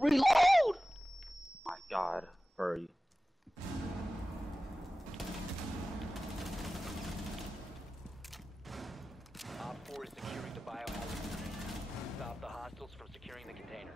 Reload! My god, hurry. Op 4 is securing the biohazard container. Stop the hostiles from securing the container.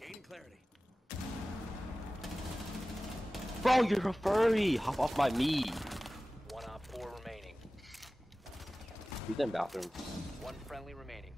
Gaining clarity. Bro, you're a furry! Hop off my meat! One Op 4 remaining. He's in bathroom. One friendly remaining.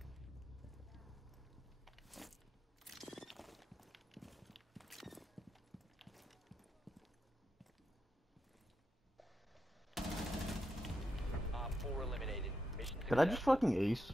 Op 4 eliminated. Mission Did I just fucking ace?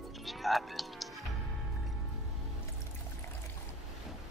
What just happened?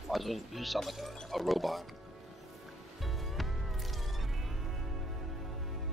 Why does you just sound like a, a robot?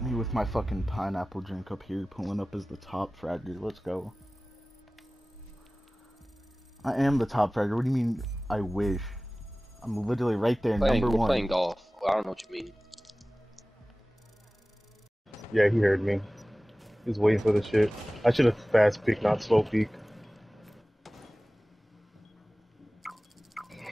Me with my fucking pineapple drink up here, pulling up as the top frag, dude. Let's go. I am the top fragger. What do you mean? I wish. I'm literally right there, Playing, number one. playing golf. Well, I don't know what you mean. Yeah, he heard me. He was waiting for the shit. I should have fast peek, not slow peek.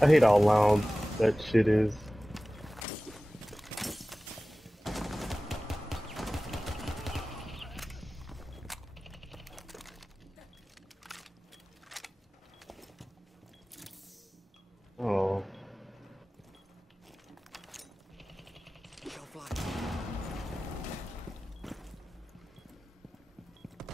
I hate how loud that shit is.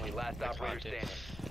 Friendly, last operator dude. standing.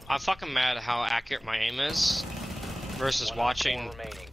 I'm fucking mad at how accurate my aim is versus One watching remaining.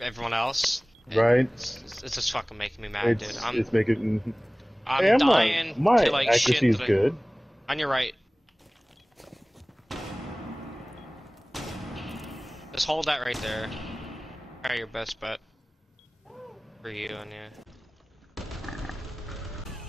everyone else. right? It's, it's just fucking making me mad, It's, dude. I'm, it's making. I'm Hey, I'm not- dying my to like accuracy shit. is that I- good. On your right. Just hold that right there. Probably your best bet. For you and you.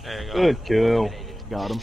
There you go. Good kill. Got him.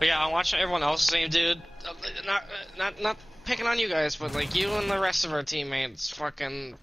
Successful. But yeah, I'm watching everyone else's aim, dude. Uh, Not, not, not picking on you guys, but like you and the rest of our teammates fucking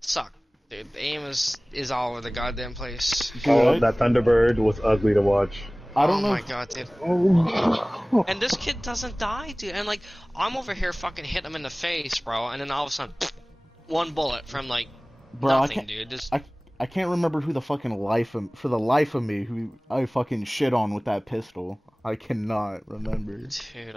suck, dude. The aim is is all over the goddamn place. Oh, Good. that Thunderbird was ugly to watch. I don't oh know. my god, dude. Oh. And this kid doesn't die, dude. And like, I'm over here fucking hitting him in the face, bro. And then all of a sudden, one bullet from like Bro, I nothing, can't, dude. Just I- I can't remember who the fucking life of, for the life of me who I fucking shit on with that pistol. I cannot remember. Dude,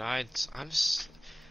I, I'm,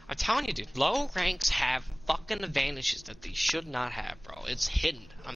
I'm telling you, dude. Low ranks have fucking advantages that they should not have, bro. It's hidden. I'm,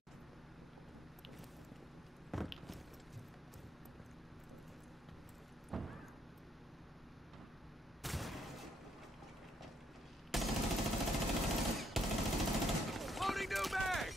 Loading new mag.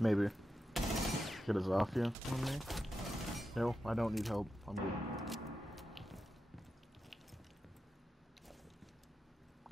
Maybe. Get a Zofia on me. No, I don't need help. I'm good.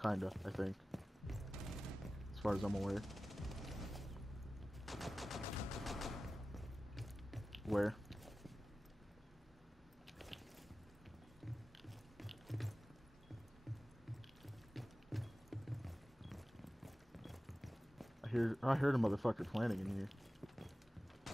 Kinda, I think. As far as I'm aware. Where? I hear I heard a motherfucker planning in here.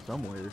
Somewhere.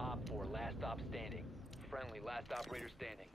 Op 4, last stop standing. Friendly, last operator standing.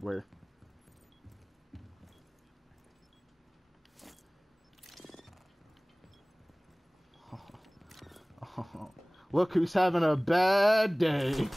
Where? Look who's having a bad day.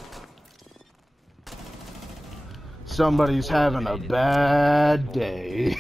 Somebody's having a bad day.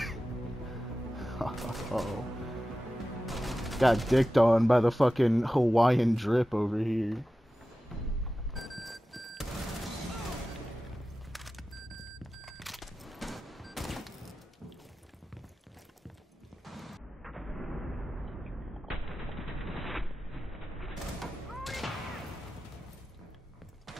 Got dicked on by the fucking Hawaiian drip over here.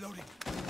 Reloading.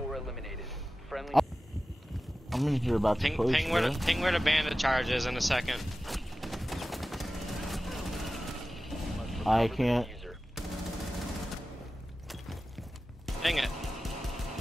Op 4 eliminated. Friendly I'm in here about to Ping, push, ping, where bro. the, ping where the bandit charge is in a second. I can't. diffuser. Dang it.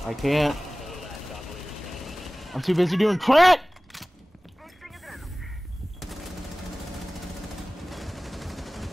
I can't. Four last operators standing. I'm too busy doing crack!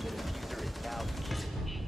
The diffuser is now secured.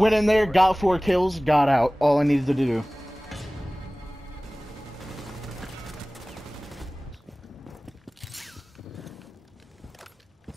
Went in there, got four kills, got out. All I needed to do.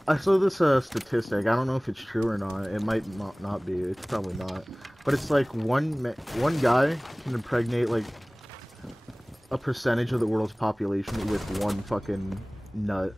I saw this uh, statistic. I don't know if it's true or not. It might not, not be. It's probably not. But it's like one one guy can impregnate like a percentage of the world's population with one fucking nut.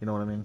You know what I mean?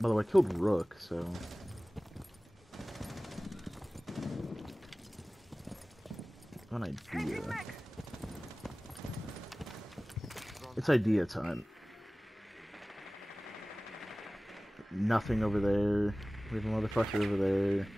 By the way, I killed Rook, so. An idea. It's idea time. Nothing over there. We have a motherfucker over there.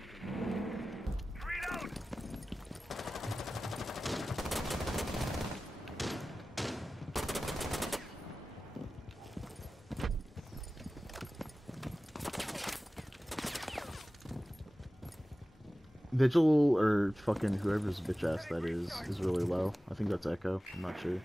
Vigil or fucking whoever's bitch ass that is is really low. I think that's Echo. I'm not sure.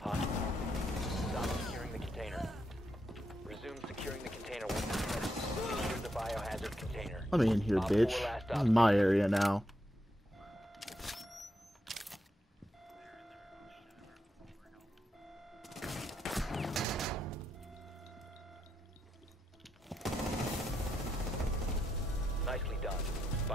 Hostile. Stop securing the container. Resume securing the container once again. Secure the biohazard container. Let me in here, bitch. This is my area now.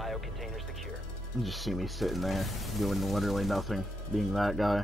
Bio container secure. You just see me sitting there, doing literally nothing, being that guy.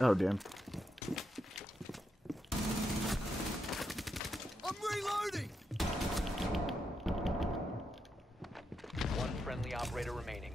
Oh damn. I'm reloading! One friendly operator remaining.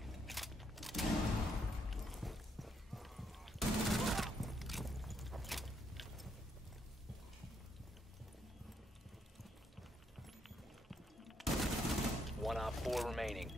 One op four remaining.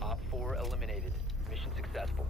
Op four eliminated. Mission successful.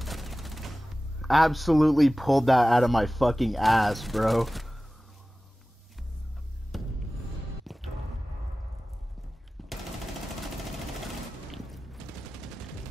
Absolutely pulled that out of my fucking ass, bro.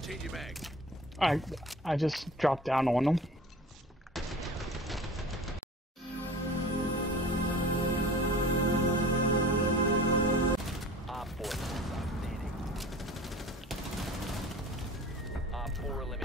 Change your mag. I I just dropped down on them.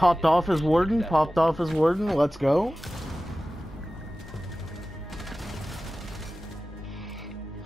Popped off as warden, popped off as warden, let's go.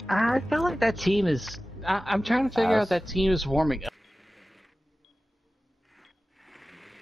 I feel like that team is. I, I'm trying to figure Ass. out that team is warming up.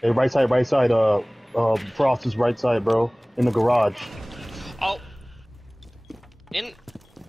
Hey, right side, right side. Uh, uh, Frost is right side, bro. In the garage. Oh! In.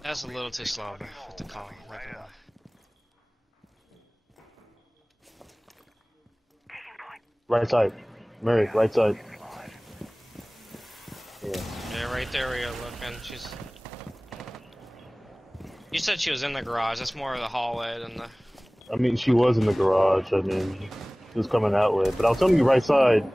That's a little too slow with the call. not gonna lie. Right side. Mary, right side. Yeah. Yeah, right there where you're looking. She's. You said she was in the garage. That's more of the hallway than the. I mean, she was in the garage. I mean, she was coming that way. But I was telling you, right side.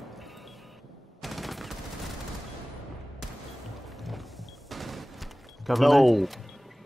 Cover. No.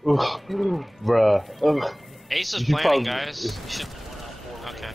Ugh. Bruh. Ugh. Ace is You planning, probably- guys. You should. Okay.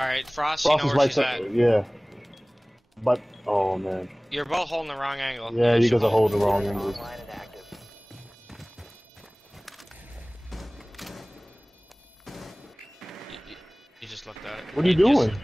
Alright, Frost, Frost you is know where right she's side. at. Yeah. But, oh man. You're both holding the wrong angle. Yeah, you guys are hold- holding the wrong angle. Online and active. You, you- you just looked at it. What are you just- doing?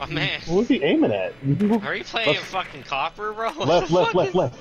Oh man. What was he aiming at? Are you playing Left- fucking copper, bro? Left, left, left, left.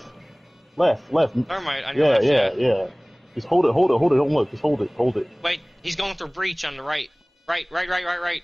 Left, left. Mind. On your Yeah, yeah, yeah. Just hold it, hold it, hold it. Don't look. Just hold it, hold it. Wait, he's going through breach on the right. Right, right, right, right, right.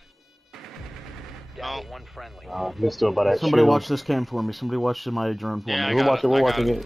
Down Oh. one friendly. Uh, he's still by that Somebody shield. watch this cam for me. Somebody watch my drone for Yeah, I me. We're watching. it, We're watching it. it.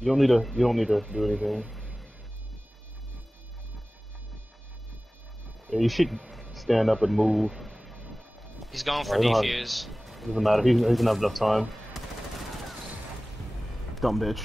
You don't need to. You don't need to do anything. Yeah, you should stand up and move. He's going for I don't have- defuse. Doesn't matter. He, he doesn't have enough time. Dumb bitch.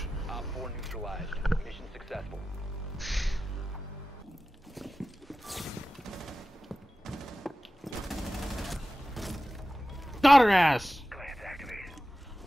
Got her ass!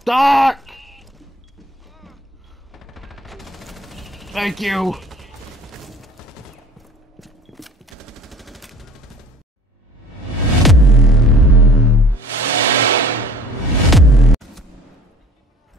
Doc! Thank you!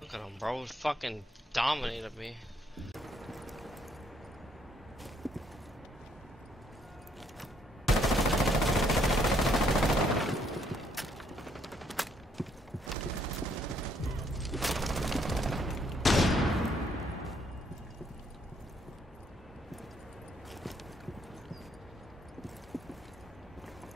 Look at him, bro. He fucking dominated me.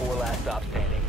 4 last stop standing.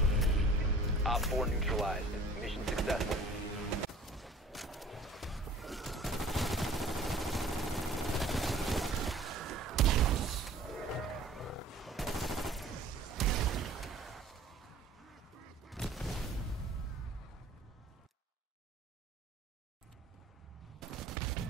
Op 4 neutralized. Mission successful.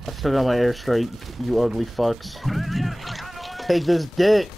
I still got my airstrike, you ugly fucks. Take this dick!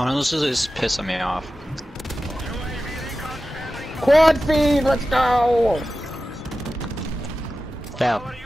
Honestly, this is pissing me off. Quad feed, let's go! Down.